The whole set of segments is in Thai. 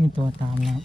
มีตัวตามนะครับ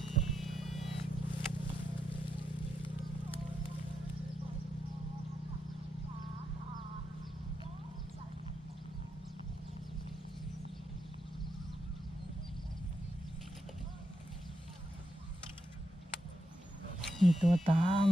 มีตัวตาม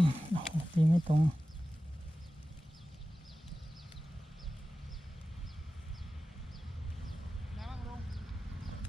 ตีไม่ตรง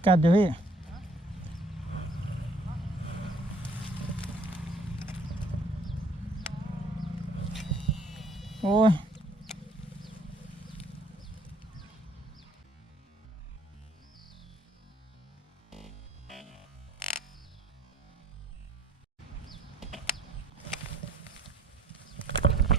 กัดอยู่พี่ โอ้ย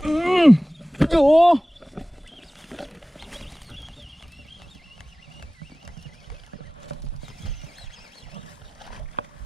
อืมอยู่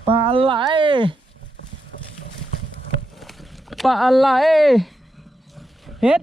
ปลาไหลปลาไหล เฮ็ด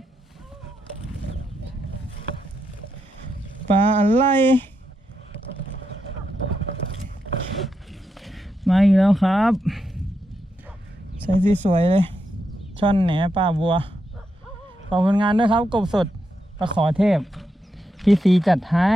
ปลาไหลมาอีกแล้วครับใส่สีสวยเลย ช่อนแหนป้าบัว ขอบคุณงานด้วยครับ กบสดประขอเทพ พี่ซีจัดให้